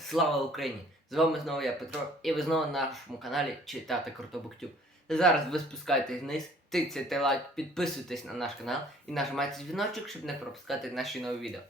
Слава Україні! З вами знову я Петро, і ви знову на нашому каналі Читати Круто Буктюб. Зараз ви спускаєтесь вниз, тицяйте лайк, підписуйтесь на наш канал і нажимайте дзвіночок, щоб не пропускати наші нові відео.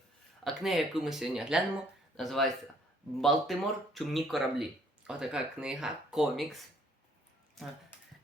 А книга, яку ми сьогодні глянемо, називається Балтимор Чумні кораблі. Отака книга, комікс.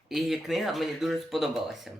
І книга мені дуже сподобалася.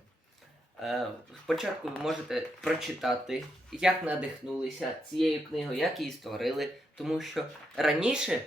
Е, Спочатку ви можете прочитати, як надихнулися цією книгою, як її створили. Тому що раніше,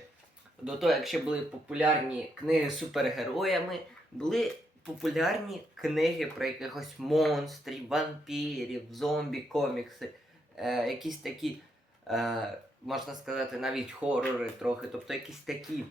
до того, як ще були популярні книги з супергероями, були популярні книги про якихось монстрів, вампірів, зомбі, комікси, е, якісь такі, е, можна сказати, навіть хорори трохи, тобто якісь такі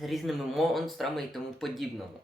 з різними монстрами і тому подібному.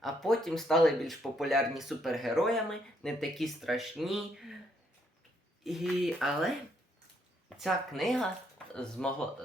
А потім стали більш популярні супергероями, не такі страшні. І... Але ця книга змогла, е,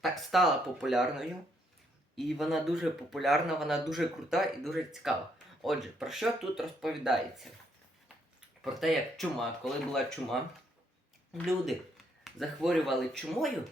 так стала популярною. І вона дуже популярна, вона дуже крута і дуже цікава. Отже, про що тут розповідається? Про те, як чума, коли була чума, люди захворювали чумою,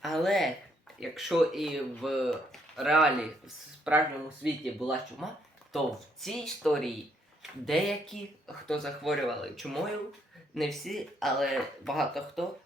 але якщо і в реалі, в справжньому світі була чума, то в цій історії деякі, хто захворювали чумою, не всі, але багато хто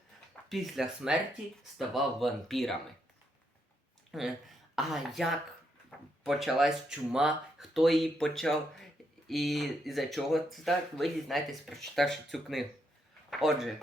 після смерті ставав вампірами. Е, А як почалась чума, хто її почав і, і за чого це так, ви дізнаєтесь, прочитавши цю книгу. Отже,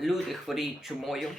люди хворіють чумою,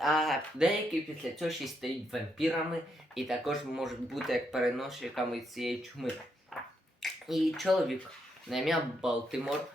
а деякі після цього ще й стають вампірами і також можуть бути як переносчиками цієї чуми. І чоловік на ім'я Балтимор,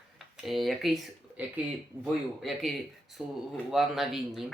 е, який, який, бою, який слугував на війні,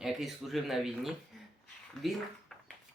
який служив на війні, він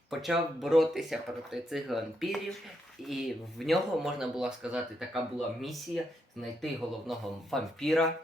почав боротися проти цих вампірів, і в нього, можна було сказати, така була місія знайти головного вампіра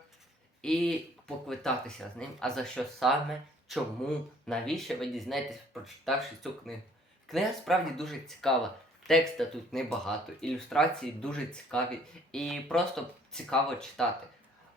і поквитатися з ним. А за що саме, чому, навіщо ви дізнаєтесь, прочитавши цю книгу. Книга справді дуже цікава. Текста тут небагато, ілюстрації дуже цікаві і просто цікаво читати.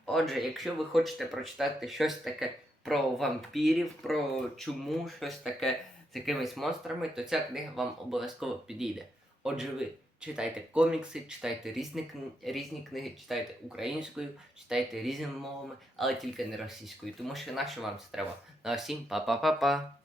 Отже, якщо ви хочете прочитати щось таке про вампірів, про чуму, щось таке з якимись монстрами, то ця книга вам обов'язково підійде. Отже, ви читайте комікси, читайте різні, різні книги, читайте українською, читайте різними мовами, але тільки не російською, тому що наше вам це треба. На всім па-па-па-па!